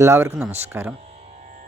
എല്ലാവർക്കും നമസ്കാരം.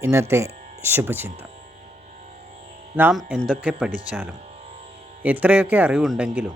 ഇന്നത്തെ ശുഭചിന്ത. നാം എന്തൊക്കെ പഠിച്ചാലും എത്രയൊക്കെ അറിവുണ്ടെങ്കിലും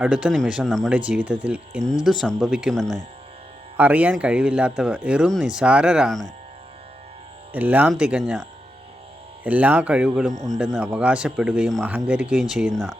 അടുത്ത നിമിഷം നമ്മുടെ ജീവിതത്തിൽ എന്തു സംഭവിക്കുമെന്ന് അറിയാൻ കഴിവില്ലാത്തവർ എറും നിസാരരാണ്. എല്ലാം തികഞ്ഞ എല്ലാ കഴിവുകളും ഉണ്ടെന്ന് അവകാശപ്പെടുകയും അഹങ്കരിക്കുകയും ചെയ്യുന്ന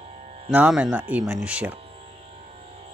നാം എന്ന ഈ മനുഷ്യർ.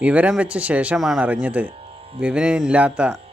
വിവരം വെച്ച ശേഷമാണ് അറിഞ്ഞത് വിവരമില്ലാത്ത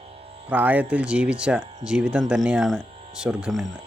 പ്രായത്തിൽ ജീവിച്ച ജീവിതം തന്നെയാണ് സ്വർഗമെന്ന്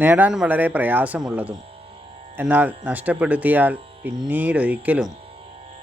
നേടാൻ വളരെ പ്രയാസമുള്ളതും എന്നാൽ നഷ്ടപ്പെടുത്തിയാൽ പിന്നീടൊരിക്കലും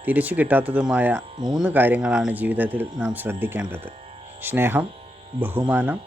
തിരിച്ചു കിട്ടാത്തതുമായ മൂന്ന് കാര്യങ്ങളാണ് ജീവിതത്തിൽ നാം ശ്രദ്ധിക്കേണ്ടത്. സ്നേഹം ബഹുമാനം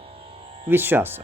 വിശ്വാസം.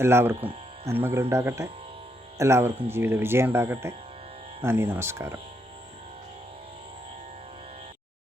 എല്ലാവർക്കും നന്മകളുണ്ടാകട്ടെ. എല്ലാവർക്കും ജീവിത വിജയം ഉണ്ടാകട്ടെ നന്ദി നമസ്കാരം.